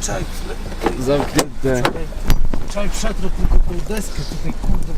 Czaj, Zamknięte. czaj przetrę tylko tą deskę tutaj, kurde.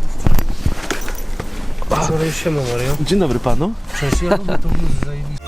Wczoraj siema Mario. Dzień dobry panu. Cześć, ja lubię tą bluzę zajebiście.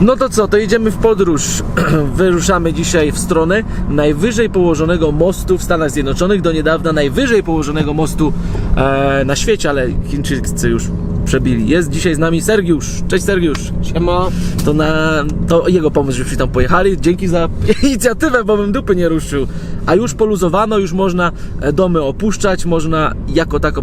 No to co, to idziemy w podróż. Wyruszamy dzisiaj w stronę najwyżej położonego mostu w Stanach Zjednoczonych, do niedawna najwyżej położonego mostu e, na świecie, ale Chińczycy już przebili. Jest dzisiaj z nami Sergiusz. Cześć Sergiusz. Siema. To na to jego pomysł, żebyśmy tam pojechali. Dzięki za inicjatywę, bo bym dupy nie ruszył. A już poluzowano, już można e, domy opuszczać, można jako tako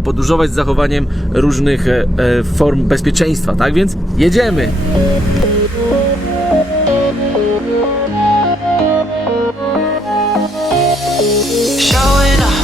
podróżować z zachowaniem różnych e, e, form bezpieczeństwa, tak więc jedziemy. Showing off.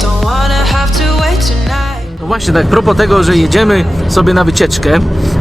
Don't wanna have to wait tonight. No właśnie, tak propos tego, że jedziemy sobie na wycieczkę,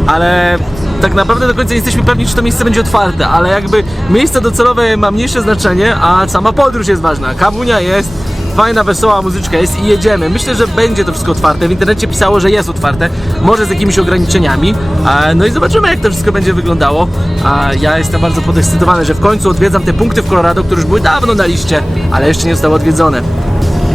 ale tak naprawdę do końca nie jesteśmy pewni, czy to miejsce będzie otwarte, ale jakby miejsce docelowe ma mniejsze znaczenie, a sama podróż jest ważna. Kawunia jest, fajna, wesoła muzyczka jest i jedziemy. Myślę, że będzie to wszystko otwarte. W internecie pisało, że jest otwarte, może z jakimiś ograniczeniami. A, No i zobaczymy, jak to wszystko będzie wyglądało. A ja jestem bardzo podekscytowany, że w końcu odwiedzam te punkty w Colorado, które już były dawno na liście, ale jeszcze nie zostały odwiedzone.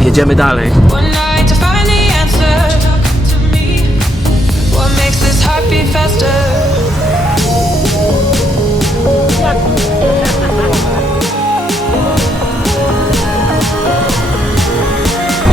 Jedziemy dalej.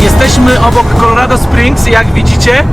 Jesteśmy obok Colorado Springs i jak widzicie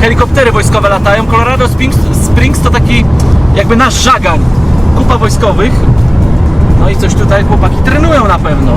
helikoptery wojskowe latają. Colorado Springs, Springs to taki jakby nasz żagan. Kupa wojskowych. No i coś tutaj chłopaki trenują na pewno.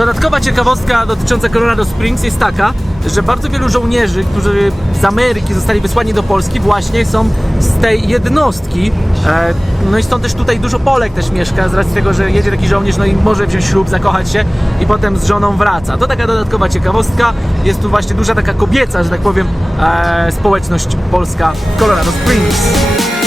Dodatkowa ciekawostka dotycząca Colorado Springs jest taka, że bardzo wielu żołnierzy, którzy z Ameryki zostali wysłani do Polski, właśnie są z tej jednostki. E, No i stąd też tutaj dużo Polek też mieszka, z racji tego, że jedzie taki żołnierz, no i może wziąć ślub, zakochać się i potem z żoną wraca. To taka dodatkowa ciekawostka. Jest tu właśnie duża taka kobieca, że tak powiem, e, społeczność polska w Colorado Springs.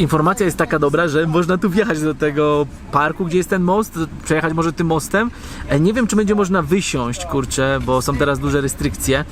Informacja jest taka dobra, że można tu wjechać do tego parku, gdzie jest ten most, przejechać może tym mostem. E, Nie wiem, czy będzie można wysiąść, kurczę, bo są teraz duże restrykcje.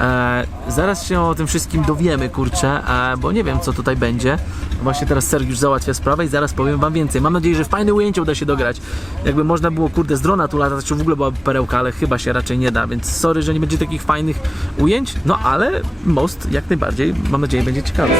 E, zaraz się o tym wszystkim dowiemy, kurczę, e, bo nie wiem, co tutaj będzie. Właśnie teraz Sergiusz załatwia sprawę i zaraz powiem wam więcej. Mam nadzieję, że fajne ujęcie uda się dograć. Jakby można było, kurde, z drona tu latać, czy w ogóle była perełka, ale chyba się raczej nie da, więc sorry, że nie będzie takich fajnych ujęć, no ale most jak najbardziej, mam nadzieję, będzie ciekawy.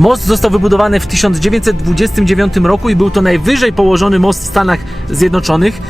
Most został wybudowany w 1929 roku i był to najwyżej położony most w Stanach Zjednoczonych.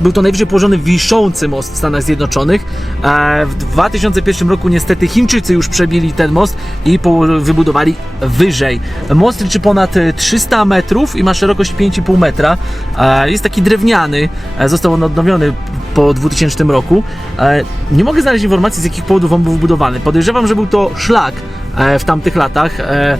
E, Był to najwyżej położony wiszący most w Stanach Zjednoczonych. E, W 2001 roku niestety Chińczycy już przebili ten most i wybudowali wyżej. Most liczy ponad e, 300 metrów i ma szerokość 5,5 metra. E, Jest taki drewniany, e, został on odnowiony po 2000 roku. E, Nie mogę znaleźć informacji, z jakich powodów on był wybudowany. Podejrzewam, że był to szlak e, w tamtych latach, e,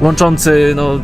łączący no,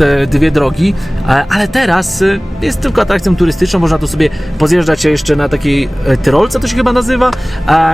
te dwie drogi, e, ale teraz e, jest tylko atrakcją turystyczną, można tu sobie pozjeżdżać jeszcze na takiej e, tyrolce, to się chyba nazywa,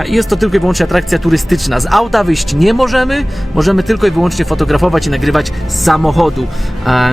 jest to tylko i wyłącznie atrakcja turystyczna. Z auta wyjść nie możemy, możemy tylko i wyłącznie fotografować i nagrywać z samochodu.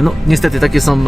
No niestety takie są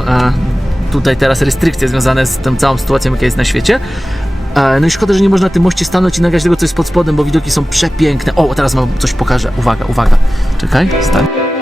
tutaj teraz restrykcje związane z tą całą sytuacją, jaka jest na świecie. No i szkoda, że nie można na tym moście stanąć i nagrać tego, co jest pod spodem, bo widoki są przepiękne. O, teraz wam coś pokażę. Uwaga, uwaga. Czekaj, stań.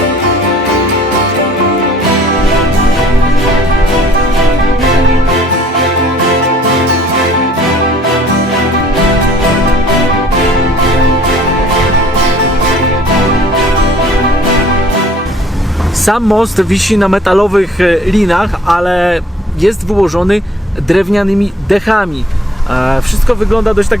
Sam most wisi na metalowych e, linach, ale jest wyłożony drewnianymi dechami. E, Wszystko wygląda dość tak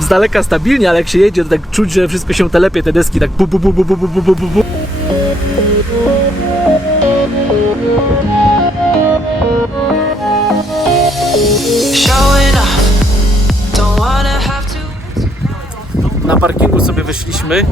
z daleka stabilnie, ale jak się jedzie, to tak czuć, że wszystko się telepie, te deski tak bu bu bu bu bu bu bu bu bu. Showing off. Na parkingu sobie wyszliśmy,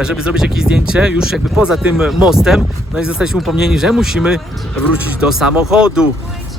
żeby zrobić jakieś zdjęcie już jakby poza tym mostem. No i zostaliśmy upomnieni, że musimy wrócić do samochodu.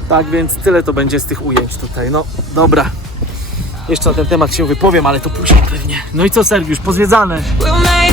Tak więc tyle to będzie z tych ujęć tutaj. No dobra. Jeszcze na ten temat się wypowiem, ale to później pewnie. No i co Sergiusz, pozwiedzane. We'll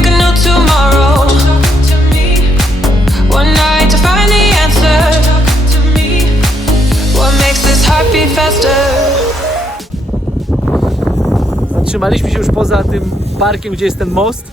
Zatrzymaliśmy się już poza tym parkiem, gdzie jest ten most.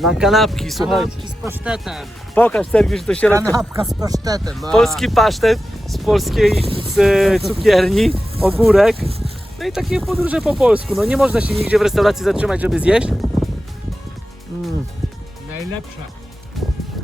Na kanapki, słuchajcie. Kanapki z pasztetem. Pokaż Sergiusz, że to środka. Kanapka z pasztetem. A. Polski pasztet z polskiej z e, cukierni, ogórek. No i takie podróże po polsku. No nie można się nigdzie w restauracji zatrzymać, żeby zjeść. Mm. Najlepsze.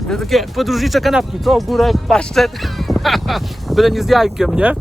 To takie podróżnicze kanapki, co? Ogórek, pasztet. Byle nie z jajkiem, nie?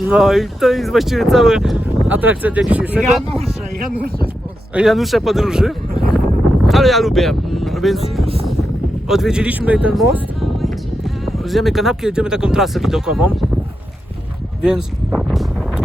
No i to jest właściwie cały atrakcja dnia dzisiejszego. Janusze, Janusze. Janusze podróży. Ale ja lubię, więc odwiedziliśmy ten most. Zjemy kanapki, jedziemy taką trasę widokową. Więc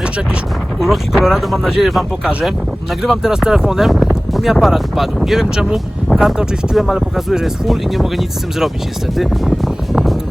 jeszcze jakieś uroki Colorado mam nadzieję Wam pokażę. Nagrywam teraz telefonem, bo mi aparat padł. Nie wiem czemu, kartę oczyściłem, ale pokazuje, że jest full i nie mogę nic z tym zrobić niestety.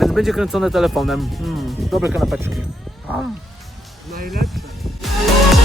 Więc będzie kręcone telefonem. Mm, dobre kanapeczki. Najlepsze.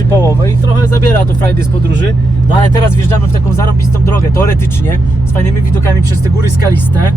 Przy połowę i trochę zabiera to Friday z podróży. No ale teraz wjeżdżamy w taką zarąbistą drogę, teoretycznie, z fajnymi widokami przez te góry skaliste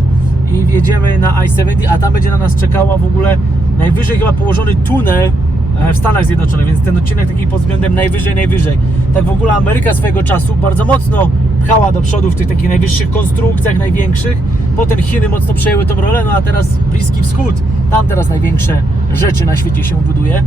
i wjedziemy na I-70, a tam będzie na nas czekała w ogóle najwyżej chyba położony tunel e, w Stanach Zjednoczonych, więc ten odcinek taki pod względem najwyżej, najwyżej. Tak w ogóle Ameryka swojego czasu bardzo mocno pchała do przodu w tych takich najwyższych konstrukcjach, największych. Potem Chiny mocno przejęły tą rolę, no a teraz Bliski Wschód. Tam teraz największe rzeczy na świecie się buduje.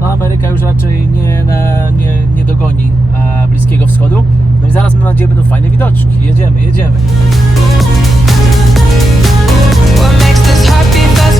To Ameryka już raczej nie, nie, nie dogoni Bliskiego Wschodu. No i zaraz mam nadzieję będą fajne widoczki. Jedziemy, jedziemy. What makes this?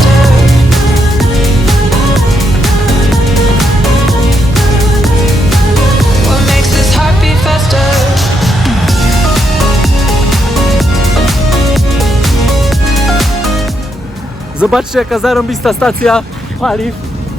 Zobaczcie jaka zarąbista stacja paliw.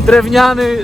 Drewniany,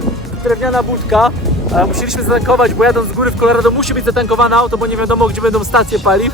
drewniana budka. E, Musieliśmy zatankować, bo jadąc z góry w Colorado musi być zatankowane auto, bo nie wiadomo gdzie będą stacje paliw.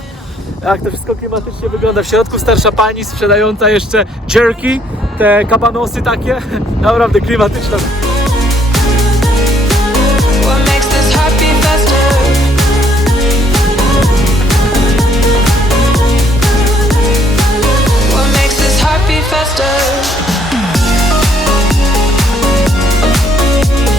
Jak to wszystko klimatycznie wygląda. W środku starsza pani sprzedająca jeszcze jerky, te kabanosy takie. Naprawdę klimatyczna.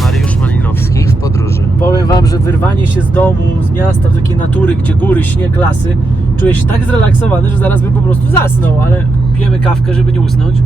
Mariusz Malinowski w podróży. Powiem wam, że wyrwanie się z domu, z miasta, do takiej natury, gdzie góry, śnieg, lasy, czuję się tak zrelaksowany, że zaraz bym po prostu zasnął, ale pijemy kawkę, żeby nie usnąć.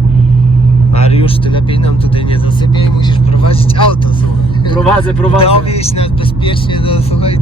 Mariusz, ty lepiej nam tutaj nie zasypiaj, musisz prowadzić auto, słuchaj. Prowadzę, prowadzę. Dowieź nas bezpiecznie do, słuchaj,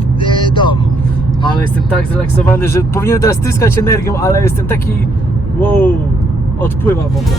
e, domu. Ale jestem tak zrelaksowany, że powinienem teraz tryskać energią, ale jestem taki wow, odpływa po prostu.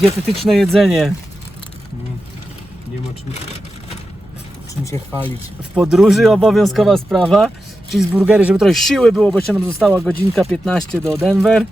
Dietetyczne jedzenie. Nie ma czym, czym się chwalić. w podróży, obowiązkowa sprawa. Cheeseburgery, żeby trochę siły było, bo jeszcze nam została godzinka 15 do Denver.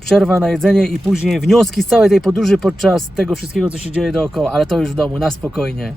Przerwa na jedzenie i później wnioski z całej tej podróży podczas tego wszystkiego, co się dzieje dookoła, ale to już w domu, na spokojnie.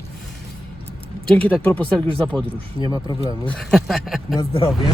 Dzięki tak propos Sergiusz za podróż. Nie ma problemu. Na zdrowie.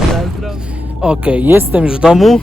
Okej, jestem już w domu.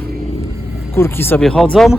Kurki sobie chodzą.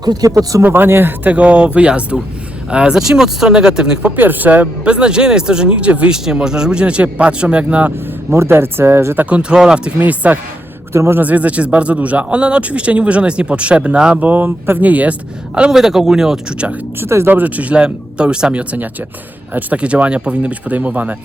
krótkie podsumowanie tego wyjazdu. E, Zacznijmy od stron negatywnych. Po pierwsze, beznadziejne jest to, że nigdzie wyjść nie można, że ludzie na Ciebie patrzą jak na mordercę, że ta kontrola w tych miejscach, które można zwiedzać jest bardzo duża. Ona no, oczywiście nie mówię, że ona jest niepotrzebna, bo pewnie jest, ale mówię tak ogólnie o odczuciach. Czy to jest dobrze, czy źle, to już sami oceniacie. E, Czy takie działania powinny być podejmowane.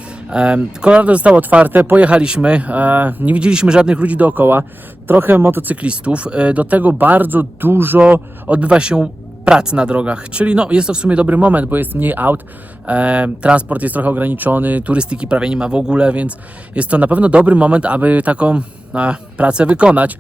Colorado zostało otwarte, pojechaliśmy, e, nie widzieliśmy żadnych ludzi dookoła, trochę motocyklistów, do tego bardzo dużo odbywa się prac na drogach, czyli no, jest to w sumie dobry moment, bo jest mniej aut, e, transport jest trochę ograniczony, turystyki prawie nie ma w ogóle, więc jest to na pewno dobry moment, aby taką e, pracę wykonać.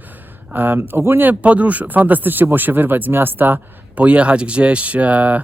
E, ogólnie podróż fantastycznie było się wyrwać z miasta, pojechać gdzieś, e,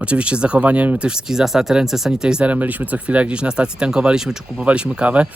oczywiście z zachowaniem tych wszystkich zasad, ręce sanitizerem myliśmy co chwilę, gdzieś na stacji tankowaliśmy czy kupowaliśmy kawę.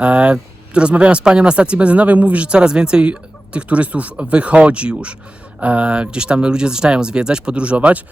E, rozmawiałem z panią na stacji benzynowej, mówi, że coraz więcej tych turystów wychodzi już. E, gdzieś tam ludzie zaczynają zwiedzać, podróżować.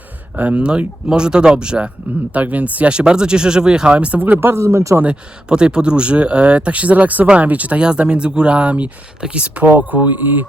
No i może to dobrze. Mm, Tak więc ja się bardzo cieszę, że wyjechałem. Jestem w ogóle bardzo zmęczony po tej podróży. E, Tak się zrelaksowałem, wiecie, ta jazda między górami, taki spokój i,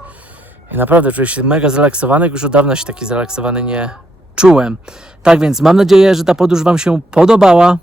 i naprawdę czuję się mega zrelaksowany. Już od dawna się taki zrelaksowany nie czułem. Tak więc mam nadzieję, że ta podróż Wam się podobała.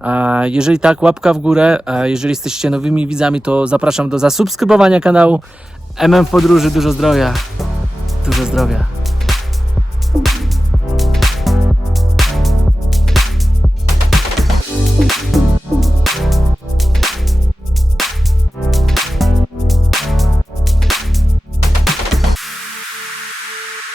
E, Jeżeli tak, łapka w górę. Jeżeli jesteście nowymi widzami, to zapraszam do zasubskrybowania kanału. MM podróży, dużo zdrowia. Dużo zdrowia.